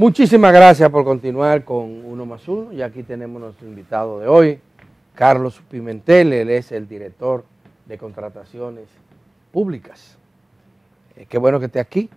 Muchísimas gracias por continuar con Uno más Uno. Y aquí tenemos nuestro invitado de hoy, Carlos Pimentel. Él es el director de contrataciones públicas. Eh, qué bueno que esté aquí.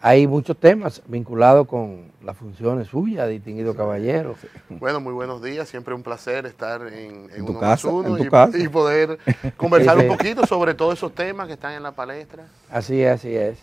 Hay muchos temas vinculados con las funciones suyas, distinguido caballero. Bueno, muy buenos días. Siempre un placer estar en, En Uno tu más casa, Uno en tu y, casa. y poder conversar un poquito sobre todos esos temas que están en la palestra. Así es, así es.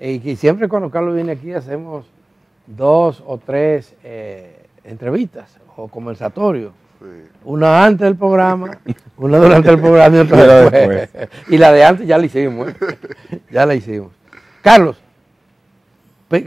Y que siempre cuando Carlos viene aquí hacemos dos o tres eh, entrevistas o conversatorios. Sí. Una antes del programa, una durante el programa y otra después. Y la de antes ya la hicimos. ¿eh? Ya la hicimos. Carlos,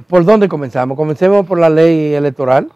¿por dónde comenzamos? Comencemos por la ley electoral.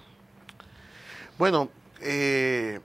Bueno, eh,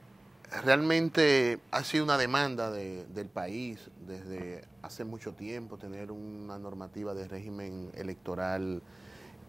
realmente ha sido una demanda de- del país desde hace mucho tiempo tener una normativa de régimen electoral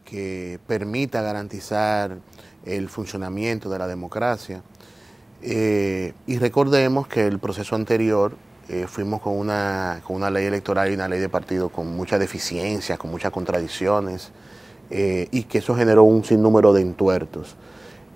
que permita garantizar el funcionamiento de la democracia. Eh, y recordemos que el proceso anterior eh, fuimos con una, con una ley electoral y una ley de partido con muchas deficiencias, con muchas contradicciones, eh, y que eso generó un sinnúmero de entuertos.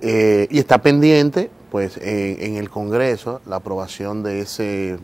Y está pendiente, pues, en, en el Congreso la aprobación de ese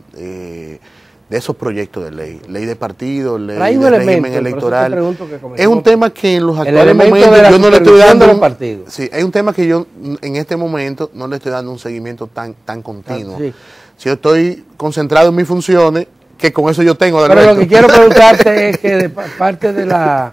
de esos proyectos de ley, ley de partido, ley Pero hay un de elemento, régimen electoral. que Es un tema que en los actuales momentos yo no le estoy dando un-. Sí, hay un tema que yo en este momento no le estoy dando un seguimiento tan tan continuo. Ah, sí. Si yo estoy concentrado en mis funciones, que con eso yo tengo. Pero lo que quiero preguntarte es que de pa- parte de la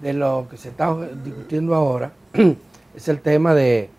de lo que se está discutiendo ahora es el tema de,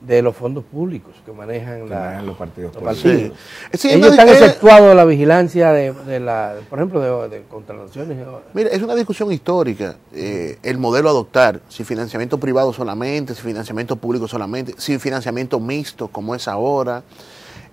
de los fondos públicos que manejan, Que la- manejan los partidos los políticos. partidos. Sí. Sí, Ellos están es- exceptuados de la vigilancia de, de la, por ejemplo, de, de contrataciones. Mira, es una discusión histórica, eh, el modelo a adoptar, si financiamiento privado solamente, si financiamiento público solamente, si financiamiento mixto como es ahora.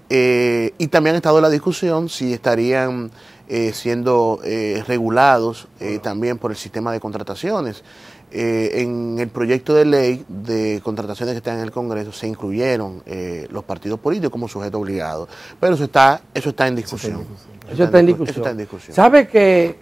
Eh, y también ha estado la discusión si estarían eh, siendo eh, regulados eh, también por el sistema de contrataciones. Eh, en el proyecto de ley de contrataciones que está en el Congreso se incluyeron eh, los partidos políticos como sujeto obligado, pero eso está, eso está en discusión. Eso está en discu- discusión. Eso está en discusión. ¿Sabe que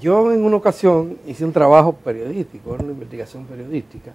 yo en una ocasión hice un trabajo periodístico, era una investigación periodística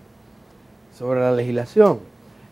sobre la legislación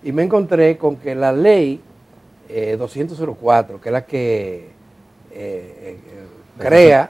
y me encontré con que la ley eh, 204, que es la que eh, eh, crea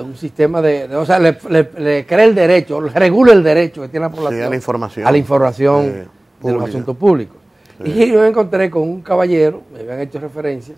un sistema de, de- o sea, le, le- le crea el derecho, regula el derecho que tiene la población a la información. a la información Eh, de los asuntos públicos. Y yo me encontré con un caballero, me habían hecho referencia,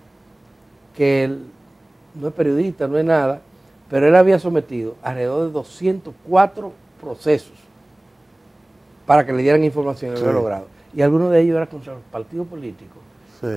que él no es periodista, no es nada, pero él había sometido alrededor de 204 procesos para que le dieran información y lo había logrado. Y algunos de ellos eran contra los partidos políticos,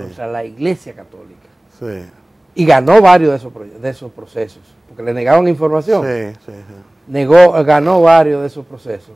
contra la iglesia católica. Sí. Y ganó varios de esos, de esos procesos, porque le negaban información. Sí, sí, sí. Negó, ganó varios de esos procesos,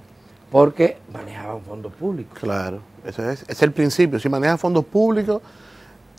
porque manejaban fondos públicos. Claro, ese es, es el principio. Si manejas fondos públicos,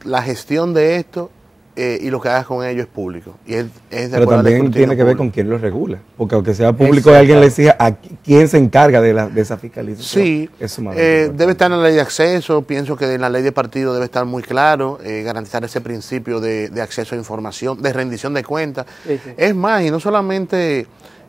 la gestión de esto eh, y lo que hagas con ello es público. Y es, es de Pero también tiene que ver con quién lo regula. Porque aunque sea público, alguien le exija a qui- quién se encarga de, la, de esa fiscalización. Sí, eh, debe estar en la ley de acceso, pienso que en la ley de partido debe estar muy claro, eh, garantizar ese principio de, de acceso a información, de rendición de cuentas. Sí, sí. Es más, y no solamente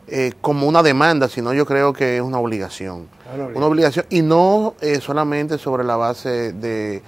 eh, como una demanda, sino yo creo que es una obligación. Una obligación. Una obligación, y no eh, solamente sobre la base de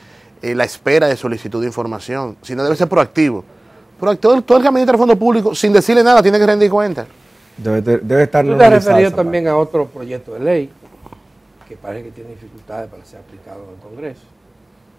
eh, la espera de solicitud de información, sino debe ser proactivo. Proactivo, todo el que administra fondos públicos, sin decirle nada, tiene que rendir cuenta. Debe, debe estar Tú te has referido también a otro proyecto de ley que parece que tiene dificultades para ser aplicado en el Congreso,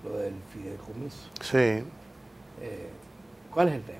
lo del fideicomiso. Sí. Eh, ¿Cuál es el tema?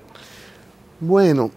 Bueno,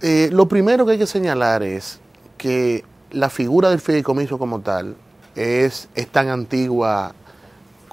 eh, lo primero que hay que señalar es que la figura del fideicomiso como tal es, es tan antigua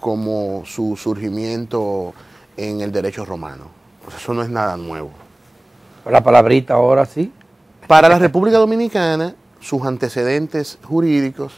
como su surgimiento en el derecho romano. Eso no es nada nuevo. La palabrita ahora sí. Para la República Dominicana, sus antecedentes jurídicos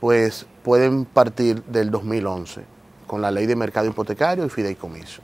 pues pueden partir del 2011 con la ley de mercado hipotecario y fideicomiso.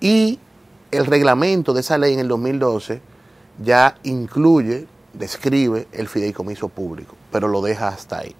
Y el reglamento de esa ley en el 2012 ya incluye, describe el fideicomiso público, pero lo deja hasta ahí.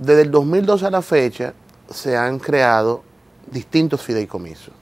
Desde el 2012 a la fecha se han creado distintos fideicomisos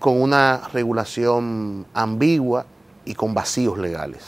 con una regulación ambigua y con vacíos legales.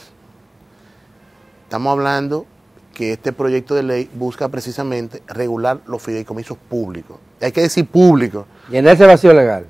Estamos hablando que este proyecto de ley busca precisamente regular los fideicomisos públicos. Hay que decir público. Y en ese vacío legal.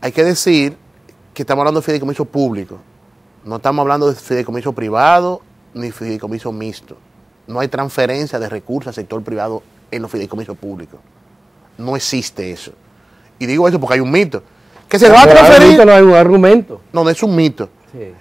Hay que decir que estamos hablando de fideicomiso público. No estamos hablando de fideicomiso privado ni fideicomiso mixto. No hay transferencia de recursos al sector privado en los fideicomisos públicos. No existe eso. Y digo eso porque hay un mito. Que se va a transferir. No hay un argumento. No, no es un mito.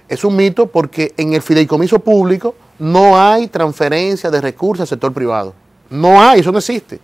Es un mito porque en el fideicomiso público no hay transferencia de recursos al sector privado. No hay, eso no existe.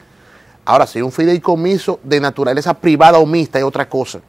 Ahora, si hay un fideicomiso de naturaleza privada o mixta, es otra cosa.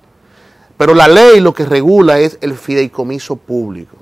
Pero la ley lo que regula es el fideicomiso público.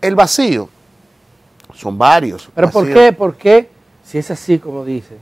El vacío, son varios. Pero ¿por qué? ¿por qué? Si es así como dice,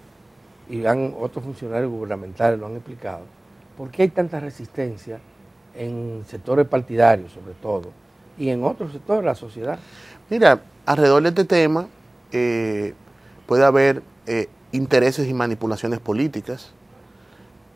y han, otros funcionarios gubernamentales lo han explicado, ¿por qué hay tanta resistencia en sectores partidarios sobre todo y en otros sectores de la sociedad? Mira, alrededor de este tema eh, puede haber eh, intereses y manipulaciones políticas,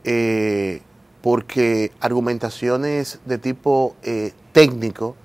eh, porque argumentaciones de tipo técnico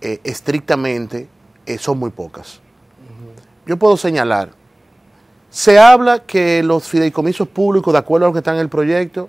estrictamente son muy pocas. Yo puedo señalar, se habla que los fideicomisos públicos, de acuerdo a lo que está en el proyecto,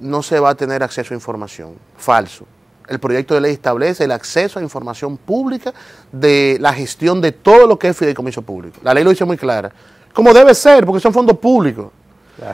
no se va a tener acceso a información. Falso. El proyecto de ley establece el acceso a información pública de la gestión de todo lo que es fideicomiso público. La ley lo dice muy clara. Como debe ser, porque son fondos públicos.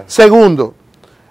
Segundo,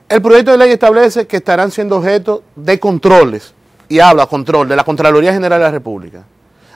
el proyecto de ley establece que estarán siendo objeto de controles, y habla control de la Contraloría General de la República,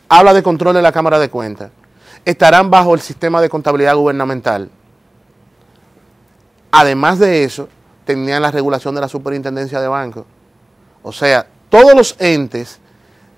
habla de control de la Cámara de Cuentas, estarán bajo el sistema de contabilidad gubernamental. Además de eso, tenían la regulación de la superintendencia de bancos. O sea, todos los entes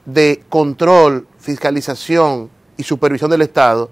de control, fiscalización y supervisión del Estado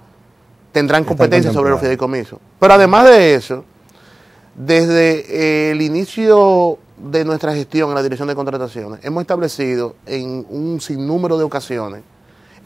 tendrán competencia sobre los fideicomisos. Pero además de eso, desde el inicio de nuestra gestión en la Dirección de Contrataciones, hemos establecido en un sinnúmero de ocasiones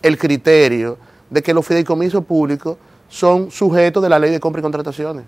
el criterio de que los fideicomisos públicos son sujetos de la ley de compra y contrataciones.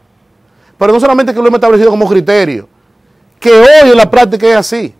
Pero no solamente que lo hemos establecido como criterio, que hoy en la práctica es así.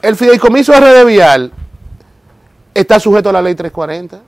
El fideicomiso RD Vial está sujeto a la ley 340.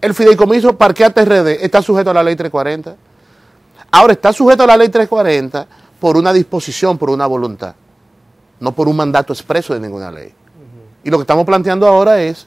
El fideicomiso Parqueate RD está sujeto a la ley 340. Ahora está sujeto a la ley 340 por una disposición, por una voluntad, no por un mandato expreso de ninguna ley. Y lo que estamos planteando ahora es,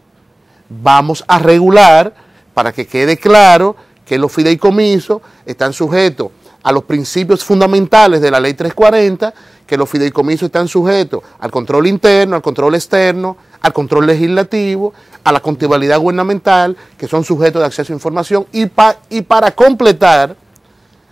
vamos a regular para que quede claro que los fideicomisos están sujetos a los principios fundamentales de la ley 340 que los fideicomisos están sujetos al control interno, al control externo, al control legislativo, a la contabilidad gubernamental, que son sujetos de acceso a información, y, y para completar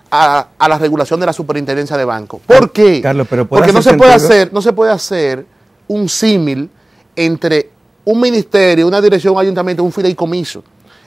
a, la regulación de la superintendencia de banco. ¿Por qué? Porque no se, puede hacer, no se puede hacer un símil entre un ministerio, una dirección, un ayuntamiento, un fideicomiso.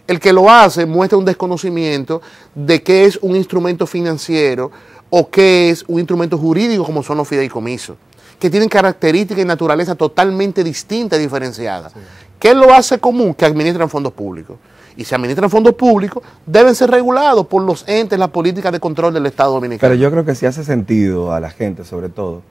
El que lo hace muestra un desconocimiento de qué es un instrumento financiero, o qué es un instrumento jurídico como son los fideicomisos, que tienen características y naturaleza totalmente distintas y diferenciadas. ¿Qué lo hace común? Que administran fondos públicos. Y si administran fondos públicos, deben ser regulados por los entes, las políticas de control del Estado Dominicano. Pero yo creo que sí hace sentido a la gente, sobre todo,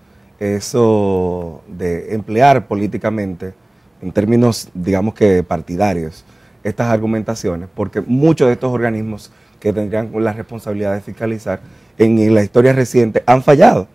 eso de emplear políticamente, en términos, digamos que partidarios, estas argumentaciones, porque muchos de estos organismos que tendrían la responsabilidad de fiscalizar en, la historia reciente han fallado.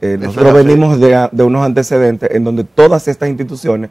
Eh, nosotros venimos de, unos antecedentes en donde todas estas instituciones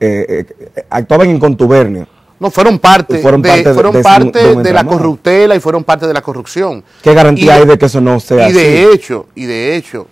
eh, eh, actuaban en contubernio. No, fueron parte, fueron parte, de, fueron parte de, la corruptela y fueron parte de la corrupción. ¿Qué garantía hay de que eso no sea y De hecho, y de hecho,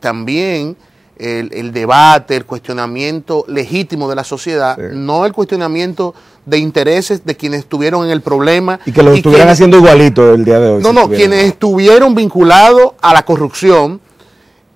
también el, debate, el cuestionamiento legítimo de la sociedad, no el cuestionamiento de intereses de quienes estuvieron en el problema. Y que lo estuvieran haciendo igualito el día de hoy. No, no, quienes estuvieron vinculados a la corrupción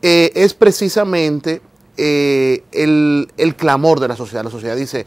eh, es precisamente eh, el, el clamor de la sociedad. La sociedad dice,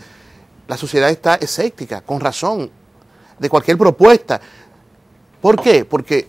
la sociedad está escéptica, con razón, de cualquier propuesta. ¿Por qué? Porque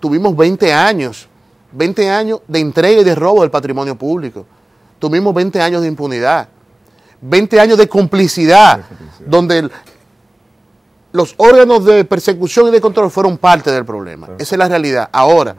tuvimos 20 años 20 años de entrega y de robo del patrimonio público. Tuvimos 20 años de impunidad, 20 años de complicidad, donde los órganos de persecución y de control fueron parte del problema. Esa es la realidad. Ahora,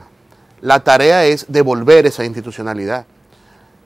la tarea es devolver esa institucionalidad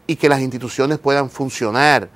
y que las instituciones puedan funcionar.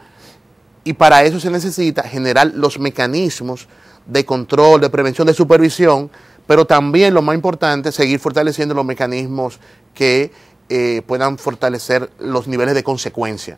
Y para eso se necesita generar los mecanismos de control, de prevención, de supervisión, pero también lo más importante, seguir fortaleciendo los mecanismos que eh, puedan fortalecer los niveles de consecuencia.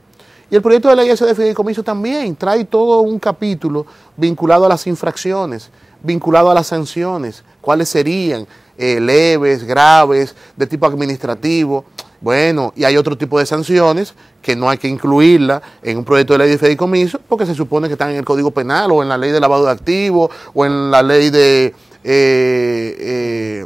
Y el proyecto de ley ese de fideicomiso también trae todo un capítulo vinculado a las infracciones, vinculado a las sanciones, cuáles serían eh, leves, graves, de tipo administrativo. Bueno, y hay otro tipo de sanciones que no hay que incluirla en un proyecto de ley de fideicomiso porque se supone que están en el Código Penal o en la ley de lavado de activos o en la ley de, eh, eh,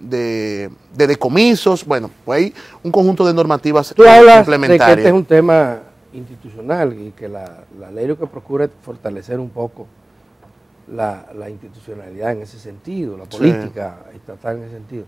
de, decomisos. Bueno, pues hay un conjunto de normativas Tú hablas De que este es un tema institucional y que la, ley lo que procura es fortalecer un poco la, institucionalidad en ese sentido, la política estatal en ese sentido.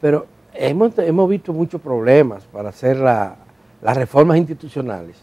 Pero hemos, hemos visto muchos problemas para hacer las reformas institucionales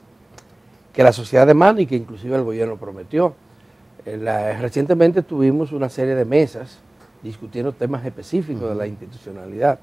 que la sociedad demanda y que inclusive el gobierno prometió. Eh, recientemente tuvimos una serie de mesas discutiendo temas específicos de la institucionalidad,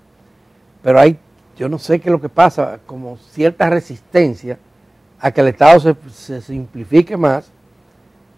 pero hay, yo no sé qué es lo que pasa, como cierta resistencia a que el Estado se, se simplifique más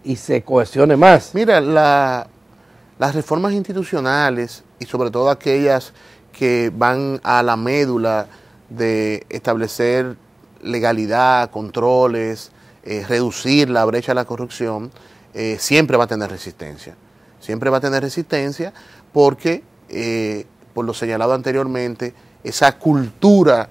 y se cohesione más. Mira, las reformas institucionales y sobre todo aquellas que van a la médula de establecer legalidad, controles, eh, reducir la brecha de la corrupción, eh, siempre va a tener resistencia. Siempre va a tener resistencia porque, eh, por lo señalado anteriormente, esa cultura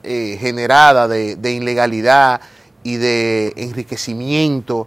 generada de, ilegalidad, y de enriquecimiento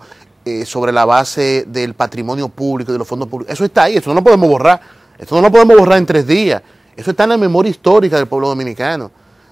sobre la base del patrimonio público de los fondos públicos. Eso está ahí, eso no lo podemos borrar. Esto no lo podemos borrar en tres días. Eso está en la memoria histórica del pueblo dominicano,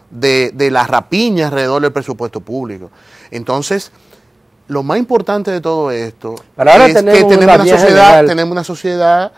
de, de la rapiña alrededor del presupuesto público. Entonces, lo más importante de todo esto es que tenemos una sociedad, tenemos una sociedad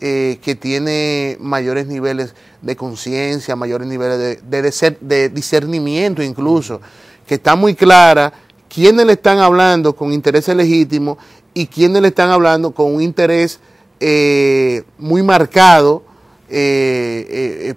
eh, que tiene mayores niveles de conciencia, mayores niveles de, de, de, discernimiento incluso, que está muy clara quiénes le están hablando con intereses legítimos y quiénes le están hablando con un interés eh, muy marcado, eh, eh,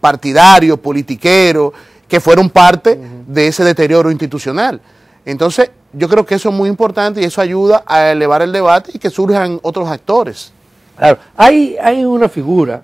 partidario, politiquero, que fueron parte de ese deterioro institucional. Entonces, yo creo que eso es muy importante y eso ayuda a elevar el debate y que surjan otros actores. Claro, hay, hay una figura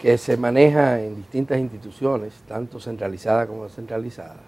que se maneja en distintas instituciones, tanto centralizadas como descentralizadas,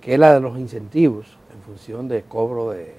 que es la de los incentivos en función de cobro de,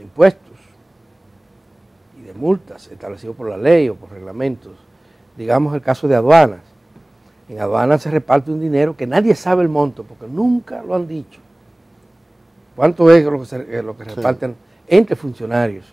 impuestos multas establecidos por la ley o por reglamentos. Digamos el caso de aduanas. En aduanas se reparte un dinero que nadie sabe el monto porque nunca lo han dicho. ¿Cuánto es lo que, se, lo que reparten entre funcionarios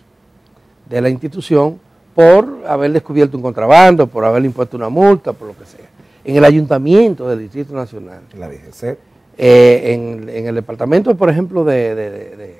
de la institución por haber descubierto un contrabando, por haber impuesto una multa, por lo que sea? En el ayuntamiento del Distrito Nacional. La DGC eh, en, el departamento, por ejemplo, de,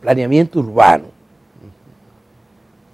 planeamiento urbano,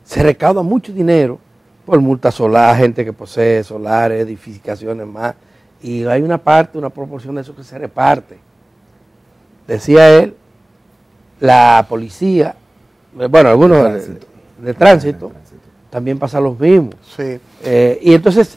se recauda mucho dinero por multa solar, gente que posee solares, edificaciones más, y hay una parte, una proporción de eso que se reparte. Decía él, la policía, bueno, algunos de, tránsito, también pasa los mismos. Sí. Eh, y entonces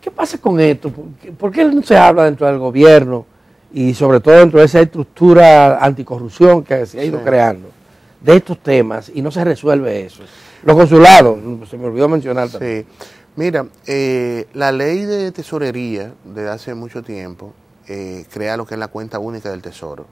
¿Qué pasa con esto? ¿Por qué no se habla dentro del gobierno y sobre todo dentro de esa estructura anticorrupción que se ha ido creando de estos temas y no se resuelve eso? Los consulados, se me olvidó mencionar también. Sí. Mira, eh, la ley de tesorería de hace mucho tiempo eh, crea lo que es la cuenta única del tesoro,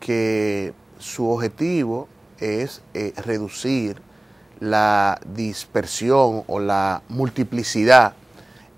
que su objetivo es eh, reducir la dispersión o la multiplicidad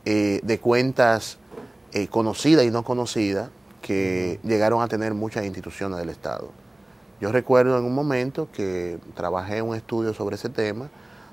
de cuentas conocidas y no conocidas que llegaron a tener muchas instituciones del Estado. Yo recuerdo en un momento que trabajé un estudio sobre ese tema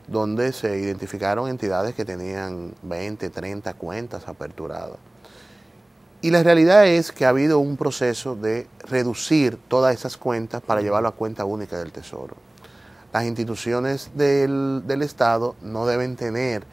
donde se identificaron entidades que tenían 20, 30 cuentas aperturadas. Y la realidad es que ha habido un proceso de reducir todas esas cuentas para llevarlo a cuenta única del Tesoro. Las instituciones del, del Estado no deben tener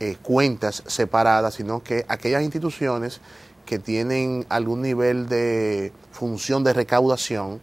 eh, cuentas separadas, sino que aquellas instituciones que tienen algún nivel de función de recaudación,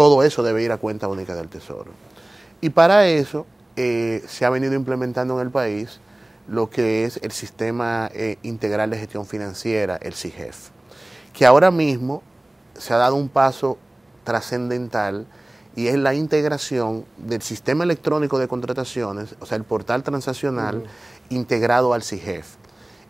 todo eso debe ir a cuenta única del Tesoro. Y para eso eh, se ha venido implementando en el país lo que es el Sistema eh, Integral de Gestión Financiera, el CIGEF, que ahora mismo se ha dado un paso trascendental y es la integración del sistema electrónico de contrataciones, o sea, el portal transaccional integrado al CIGEF.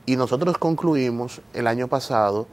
Y nosotros concluimos el año pasado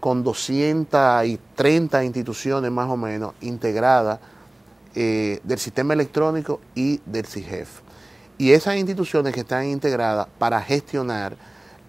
con 230 instituciones más o menos integradas eh, del sistema electrónico y del CIGEF. Y esas instituciones que están integradas para gestionar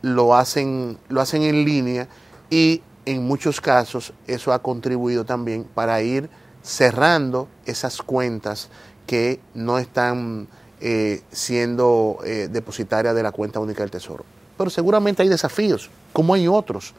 lo hacen, lo hacen en línea y en muchos casos eso ha contribuido también para ir cerrando esas cuentas que no están eh, siendo eh, depositarias de la cuenta única del Tesoro. Pero seguramente hay desafíos, como hay otros.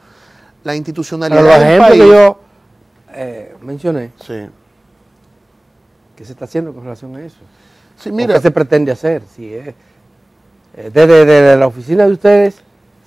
La institucionalidad Pero los del ejemplos país, que yo eh, mencioné, Sí. ¿qué se está haciendo con relación a eso? Sí, ¿O mira, ¿Qué se pretende hacer? Si es, eh, desde, desde la oficina de ustedes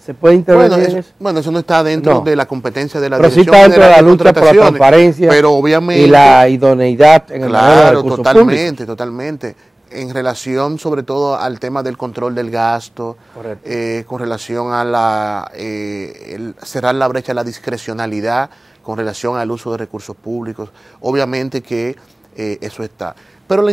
se puede intervenir bueno en eso, bueno, eso no está dentro No. de la competencia de la Pero sí Dirección está dentro de la lucha por la transparencia pero obviamente y la idoneidad en el manejo de Claro, totalmente, totalmente. En relación sobre todo al tema del control del gasto, eh, con relación a la eh, el cerrar la brecha de la discrecionalidad, con relación al uso de recursos públicos. Obviamente que eh, eso está. Pero la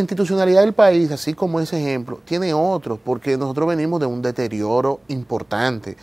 institucionalidad del país, así como ese ejemplo, tiene otros, porque nosotros venimos de un deterioro importante.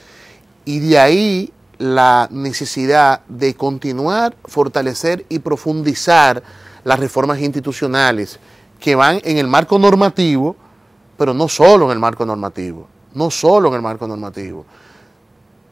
Y de ahí la necesidad de continuar, fortalecer y profundizar las reformas institucionales que van en el marco normativo, pero no solo en el marco normativo, no solo en el marco normativo,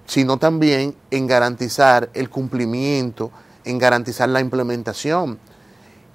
sino también en garantizar el cumplimiento, en garantizar la implementación.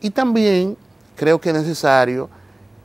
Y también creo que es necesario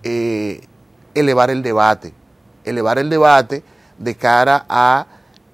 eh, elevar el debate, elevar el debate de cara a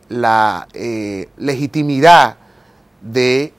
la eh, legitimidad de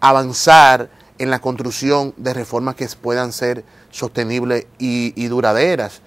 avanzar en la construcción de reformas que puedan ser sostenibles y, duraderas.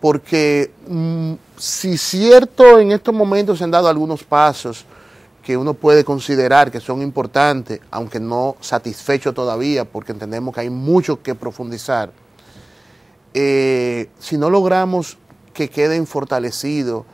Porque mm, si cierto en estos momentos se han dado algunos pasos que uno puede considerar que son importantes, aunque no satisfecho todavía, porque entendemos que hay mucho que profundizar, eh, si no logramos que queden fortalecidos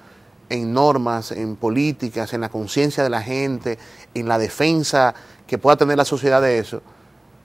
en normas, en políticas, en la conciencia de la gente, en la defensa que pueda tener la sociedad de eso,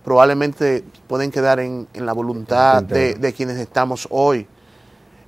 probablemente pueden quedar en, en la voluntad de, de quienes estamos hoy.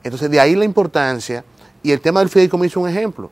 Entonces, de ahí la importancia, y el tema del fideicomiso es un ejemplo.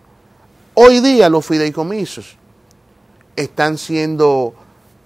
Hoy día los fideicomisos están siendo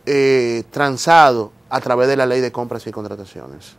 eh, transados a través de la ley de compras y contrataciones,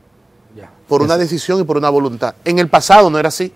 por una decisión y por una voluntad. En el pasado no era así.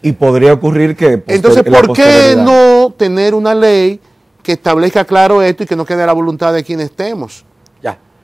Y podría ocurrir que... Entonces, ¿por qué no tener una ley que establezca claro esto y que no quede a la voluntad de quienes estemos?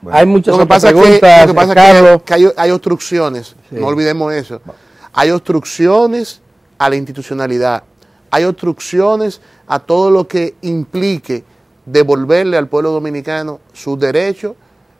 Bueno. Hay muchas Lo que pasa es que, preguntas, lo que, pasa que- Carlos. que hay, hay obstrucciones, Sí. no olvidemos eso. Hay obstrucciones a la institucionalidad, hay obstrucciones a todo lo que implique devolverle al pueblo dominicano sus derechos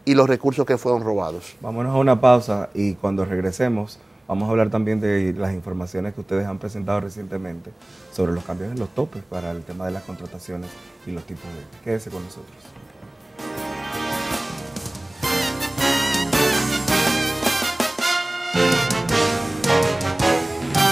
y los recursos que fueron robados. Vámonos a una pausa y cuando regresemos vamos a hablar también de las informaciones que ustedes han presentado recientemente sobre los cambios en los topes para el tema de las contrataciones y los tipos de... Quédese con nosotros.